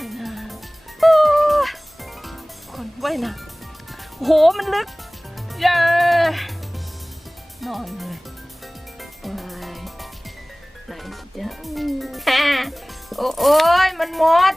ว่ายน้ำคนว่ายน้ำโหมันลึก เย้นอนเลยไปไหนสิจ๊ะอ่าโอ้โอยมันหมด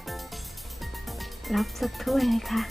รับสักถ้วยไหมคะ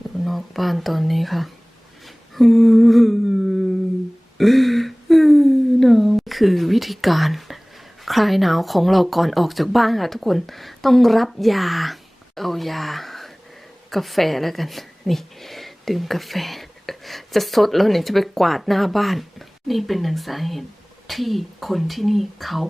อยู่นอกบ้านตอนนี้ค่ะหนาว คือวิธีการคลายหนาวของเราก่อนออกจากบ้านค่ะทุกคนต้องรับยา เอายา กาแฟแล้วกัน นี่ ดื่มกาแฟ จะสดแล้วเนี่ยจะไปกวาดหน้าบ้าน นี่เป็นหนึ่งสาเหตุที่คนที่นี่เขา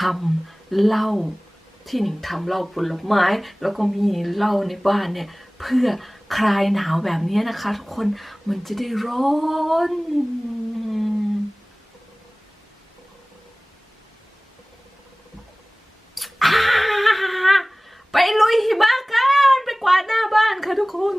ทำเหล้าที่หนึ่งทำเหล้าผลไม้ แล้วก็มีเหล้าในบ้านเนี่ย เพื่อคลายหนาวแบบนี้นะคะ ทุกคนมันจะได้ร้อนอ่า ไปลุยหิมะกัน ไปกวาดหน้าบ้านค่ะทุกคน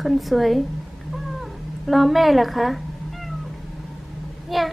คนสวย รอแม่เหรอคะ เนี่ย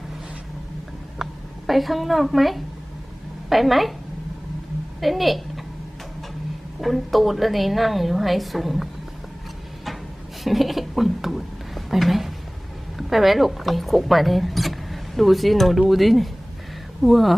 ไปข้างนอกไหม ไปไหมเล่นนี่อุ่นตูดแล้วนี่นั่งอยู่ให้สูงนี่อุ่นตูด ไปไหม ไปไหมลูกนี่คุกมาเลยดูสิหนูดูดินี่ ว้า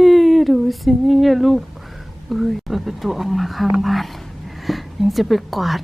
ยดูสิเนี่ยลูกเอ้ยเปิดประตูออกมาข้างบ้าน ยังจะไปกวาด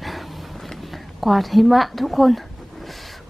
กวาดหิมะทุกคน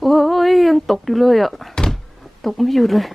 โอ้ยยังตกอยู่เลยอะ ตกไม่หยุดเลย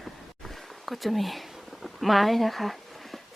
ก็จะมีไม้นะคะ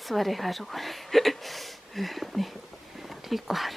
สวัสดีค่ะทุกคน นี่ที่กวาด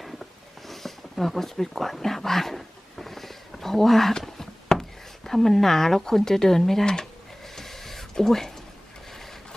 เราก็จะไปกวาดหน้าบ้าน เพราะว่า ถ้ามันหนาแล้วคนจะเดินไม่ได้ อุ้ย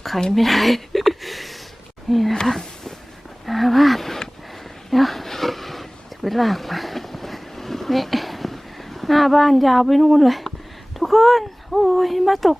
ใครไม่ได้ นี่นะคะหน้าบ้านเดี๋ยวจะไปลากมา นี่ หน้าบ้านยาวไปนู่นเลย ทุกคน โอ้ยมาตก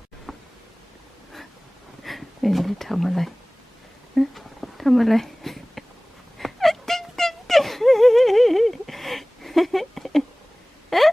นี่ทำอะไรทำอะไรติ๊งติ๊งติ๊งเอ๊ะ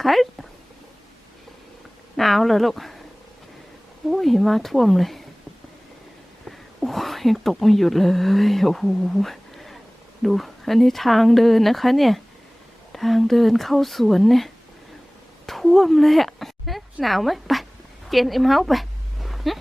ใครหนาวเลยลูก โอ้ยมาท่วมเลยโอ้ยยังตกไม่หยุดเลย โอ้โห ดู อันนี้ทางเดินนะคะ เนี่ย ทางเดินเข้าสวนเนี่ย ท่วมเลยอะฮะหนาวไหมไป เกณฑ์เอ็มเฮาไปหึ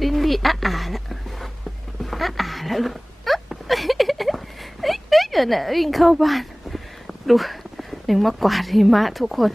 ลินดีอะอ่าล้วอะอ่าล้วลูกเอ้ยเอ้ยเดี๋ยวนะวิ่งเข้าบ้าน ดูหนึ่งมากวาดหิมะทุกคน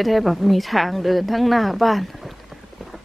จะได้แบบมีทางเดินทั้งหน้าบ้าน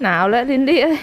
หนาวแล้วลินดี้เอ้ย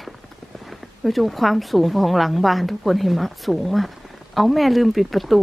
ไปดูความสูงของหลังบ้านทุกคนหิมะสูงมากเอาแม่ลืมปิดประตู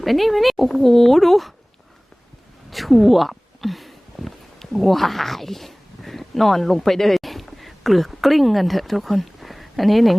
ไปนี่ไปนี่โอ้โหดูชวบวาย นอนลงไปเลยเกลือกกลิ้งกันเถอะทุกคน อันนี้หนึ่ง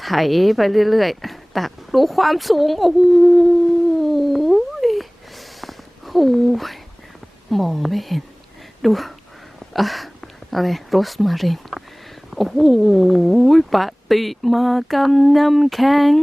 ไถไปเรื่อยๆ ตักดูความสูง โอ้โหโอ้โหมองไม่เห็น ดูอะไรโรสมารินโอ้โหปฏิมากรรมน้ำแข็ง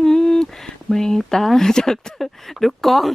ไม่ต่างจากเธอดูกอง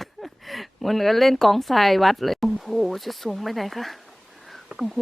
มือนกันเล่นกองทรายวัดเลย โอ้โห จะสูงไปไหนคะ โอ้โห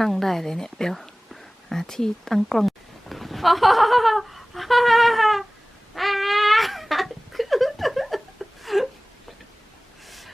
นั่งได้เลยเนี่ย เดี๋ยวหาที่ตั้งกล้อง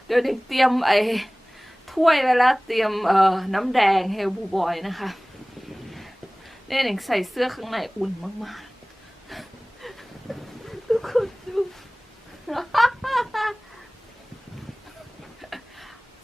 เดี๋ยวเด็กเตรียมไอ ถ้วยไว้แล้วเตรียมเอ่อน้ำแดงเฮลบูบอยนะคะเนี่ยหนิงใส่เสื้อข้างในอุ่นมากๆ ทุกคนดู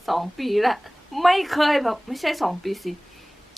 สองปีละไม่เคยแบบ ไม่ใช่สองปีสิ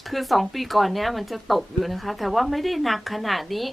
คือสองปีก่อนเนี้ยมันจะตกอยู่นะคะ แต่ว่าไม่ได้หนักขนาดนี้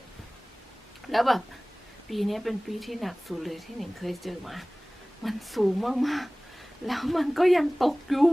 แล้วแบบ ปีนี้เป็นปีที่หนักสุดเลยที่หนิงเคยเจอมา มันสูงมากๆ แล้วมันก็ยังตกอยู่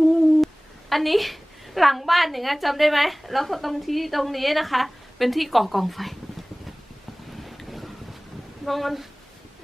อันนี้หลังบ้านหนึ่งอะจำได้ไหม แล้วก็ตรงที่ตรงนี้นะคะ เป็นที่ก่อกองไฟ นอน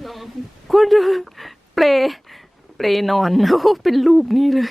นอนคุณดูเปลเปลนอนโอ้เป็นรูปนี้เลย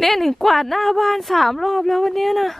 เนี่ยหนึ่งกวาดหน้าบ้านสามรอบแล้ววันเนี้ยนะ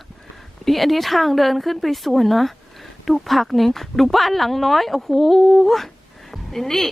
นี่อันนี้ทางเดินขึ้นไปสวนนะ ดูผักหนึ่งดูบ้านหลังน้อย โอ้โหนี่นี่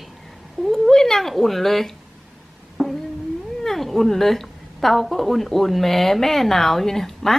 อุ้ยนั่งอุ่นเลย่งอุ่นเลย เตาก็อุ่นๆแหมแม่หนาวอยู่เนี่ยมา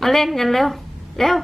มาเล่นกันเร็วเร็ว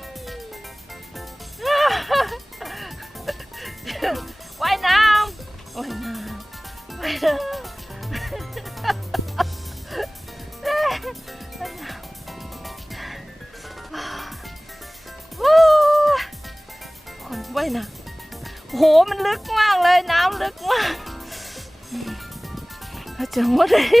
จังหวะเลย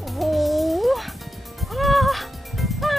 โอ้โหอ้าอ้า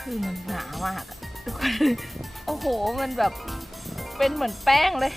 คือมันหนามากอะทุกคนโอ้โห มันแบบเป็นเหมือนแป้งเลย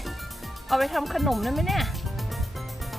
เอาไปทำขนมได้ไหมเนี่ย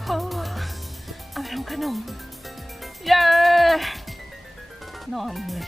โอ้เอาไปทำขนม เย้ นอนเลย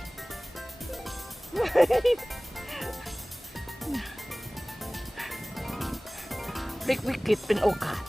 พลิกวิกฤตเป็นโอกาส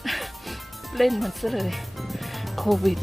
เล่นมันซะเลยโควิด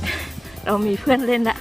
เรามีเพื่อนเล่นละ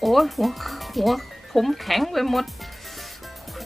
โอ้หัวหัวผมแข็งไปหมด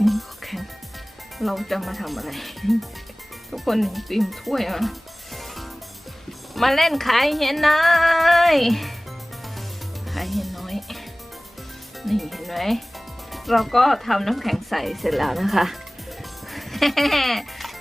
มือก็แข็ง เราจะมาทำอะไร ทุกคนเตรียมถ้วยมามาเล่นขายเห็นน้อยขายเห็นน้อย นี่เห็นไหมเราก็ทำน้ำแข็งใสเสร็จแล้วนะคะ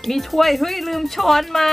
มีถ้วยเฮ้ยลืมช้อนมา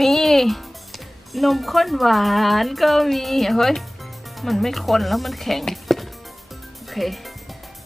มีนมข้นหวานก็มีเฮ้ยมันไม่ข้นแล้วมันแข็ง โอเค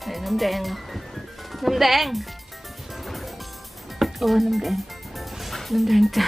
ใส่น้ำแดง น้ำแดงโอ้น้ำแดง น้ำแดงจ้ะ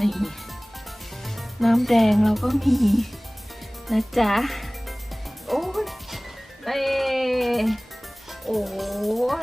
นี่ น้ำแดงเราก็มี นะจ๊ะ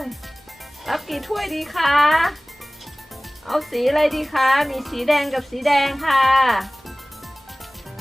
ยรับกี่ถ้วยดีคะ เอาสีอะไรดีคะ มีสีแดงกับสีแดงค่ะ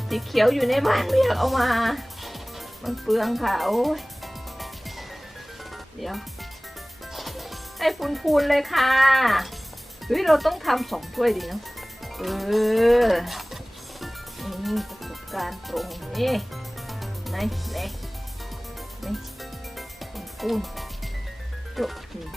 สีเขียวอยู่ในบ้านไม่อยากเอามา มันเปลืองค่ะ โอ้ย เดี๋ยว ให้พูนๆเลยค่ะ เฮ้ย เราต้องทำสองถ้วยดีเนาะ เออ นี่ประสบการณ์ตรงนี่ไหนไหนนี่พูนๆ เจา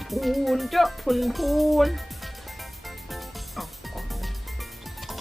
พูนเจาพูนพูน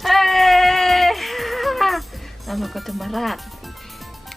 เฮ้ยแล้วเราก็จะมาราด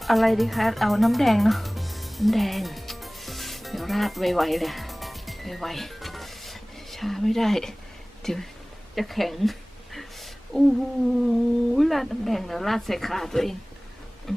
อะไรดีคะ เอาน้ำแดงเนาะ น้ำแดง เดี๋ยวราดไวๆเลย ไวๆ ช้าไม่ได้เดี๋ยวจะแข็งอู้หูราดน้ำแดงแล้วราดใส่ขาตัวเอง อื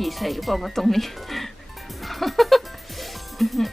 ฉี่ใส่หรือเปล่าวะตรงนี้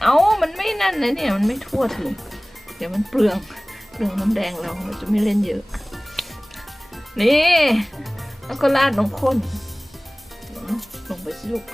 เอามันไม่นั่นนะเนี่ย มันไม่ทั่วถึง เดี๋ยวมันเปลือง เปลืองน้ำแดงเราเราจะไม่เล่นเยอะ นี่ แล้วก็ราดนมข้น ลงไปสิลูก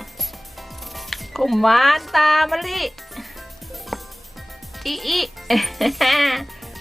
กลมหวานตามะลิอีอี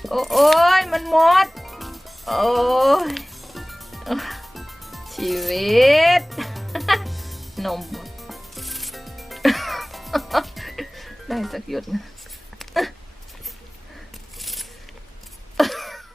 โอ้โอ้ยมันหมด โอ้ยชีวิต นมหมดได้สักหยดนะ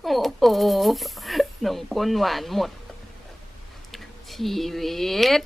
โอ้โหนมข้นหวานหมด ชีวิต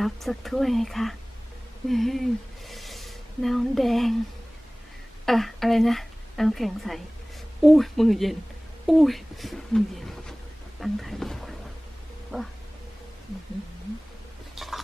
รับสักถ้วยไหมคะน้ำแดง อะ อะไรนะ น้ำแข็งใส อุ้ยมือเย็น อุ้ยมือเย็น ตั้งถ่ายดีกว่า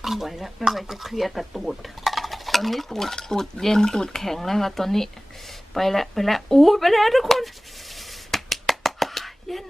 ไม่ไหวแล้วไม่ไหวจะเคลียร์กับตูด ตอนนี้ตูดตูดเย็นตูดแข็งแล้วค่ะตอนนี้ ไปแล้วไปแล้วอู้ไปแล้วทุกคน เย็น